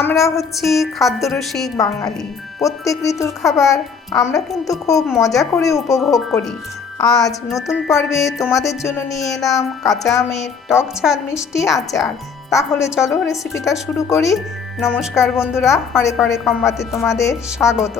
আমরা হচ্ছি খাদ্যরসিক বাঙালি। প্রত্যেক ঋতুর খাবার আমরা কিন্তু খুব মজা করে উপভোগ করি। আজ নতুন পর্বে তোমাদের জন্য নিয়ে এলাম কাঁচা আমের টক ঝাল মিষ্টি আচার। তাহলে চলো রেসিপিটা শুরু করি। নমস্কার বন্ধুরা, হরে করে কম্বাতে তোমাদের স্বাগত।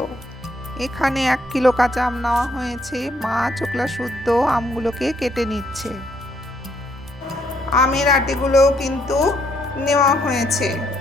এখানে এক কিলো কাঁচা আম নেওয়া হয়েছে। মা চোকলা শুদ্ধ আমগুলোকে কেটে নিচ্ছে। আমের আটিগুলোও কিন্তু নেওয়া হয়েছে।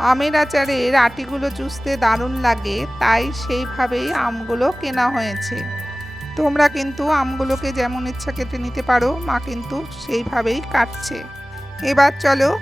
আমের আচারের আটিগুলো চুষতে দারুণ লাগে, তাই সেইভাবেই আমগুলো কেনা হয়েছে। তোমরা কিন্তু আমগুলোকে যেমন ইচ্ছা কেটে নিতে পারো, মা কিন্তু সেইভাবেই কাটছে। এবার চলো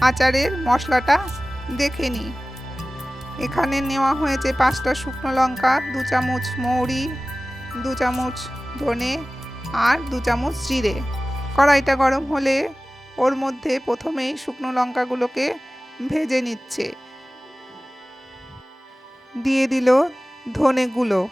আচারের মশলাটা দেখে নিই এখানে নেওয়া হয়েছে পাঁচটা শুকনো লঙ্কা, দু চামচ মৌরি, দু চামচ ধনে আর দু চামচ জিরে। কড়াইটা গরম হলে ওর মধ্যে প্রথমেই শুকনো লঙ্কাগুলোকে ভেজে নিচ্ছে। দিয়ে দিল ধনেগুলো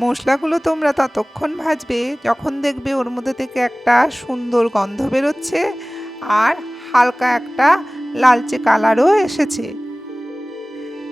মশলাগুলো তোমরা ততক্ষণ ভাজবে যখন দেখবে ওর মধ্যে থেকে একটা সুন্দর গন্ধ বেরোচ্ছে আর হালকা একটা লালচে কালারও এসেছে।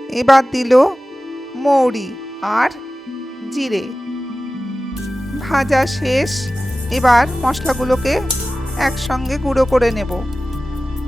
এবার দিল মৌরি আর জিরে। ভাজা শেষ। এবার মশলাগুলোকে একসঙ্গে গুঁড়ো করে নেব।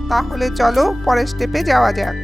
তাহলে চলো পরের স্টেপে যাওয়া যাক।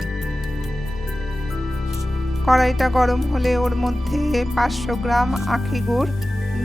কড়াইটা গরম হলে ওর মধ্যে পাঁচশো গ্রাম আখি গুড়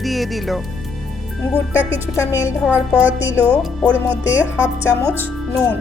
দিয়ে দিল। গুড়টা কিছুটা মেল্ট হওয়ার পর দিল ওর মধ্যে হাফ চামচ নুন।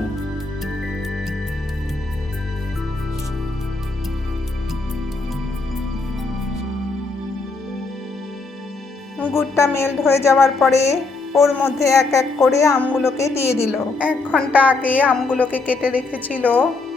গুড়টা মেল্ট হয়ে যাওয়ার পরে ওর মধ্যে এক এক করে আমগুলোকে দিয়ে দিল। এক ঘণ্টা আগে আমগুলোকে কেটে রেখেছিল।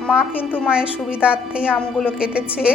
মা কিন্তু মায়ের সুবিধার্থে আমগুলো কেটেছে।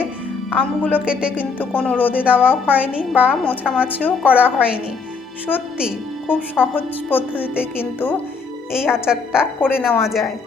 আমগুলো কেটে কিন্তু কোনো রোদে দেওয়াও হয়নি বা মোছামাছিও করা হয়নি। সত্যি, খুব সহজ পদ্ধতিতে কিন্তু এই আচারটা করে নেওয়া যায়।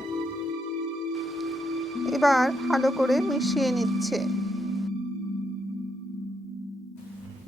এবার ভালো করে মিশিয়ে নিচ্ছে।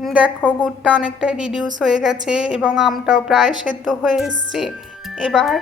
দেখো, গুড়টা অনেকটাই রিডিউস হয়ে গেছে এবং আমটাও প্রায় সেদ্ধ হয়ে এসছে। এবার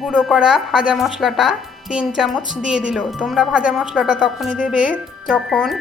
গুঁড়ো করা ভাজা মশলাটা তিন চামচ দিয়ে দিল। তোমরা ভাজা মশলাটা তখনই দেবে যখন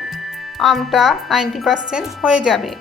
আমটা নাইনটি পারসেন্ট হয়ে যাবে।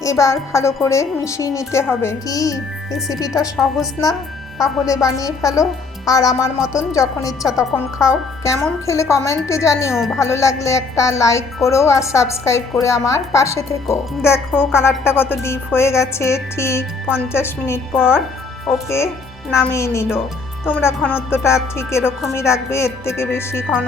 এবার ভালো করে মিশিয়ে নিতে হবে। কি? রেসিপিটা সহজ না? তাহলে বানিয়ে ফেলো। আর আমার মতন যখন ইচ্ছা তখন খাও। কেমন খেলে কমেন্টে জানিও। ভালো লাগলে একটা লাইক করো আর সাবস্ক্রাইব করে আমার পাশে থেকো। দেখো কালারটা কত ডিপ হয়ে গেছে। ঠিক পঞ্চাশ মিনিট পর ওকে নামিয়ে নিল। তোমরা ঘনত্বটা ঠিক এরকমই রাখবে। এর থেকে বেশি ঘন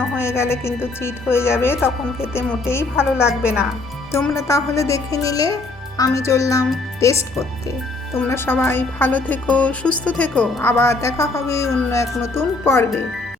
হয়ে গেলে কিন্তু চিট হয়ে যাবে। তখন খেতে মোটেই ভালো লাগবে না। তোমরা তাহলে দেখে নিলে আমি চললাম টেস্ট করতে। তোমরা সবাই ভালো থেকো সুস্থ থেকো। আবার দেখা হবে অন্য এক নতুন পর্বে।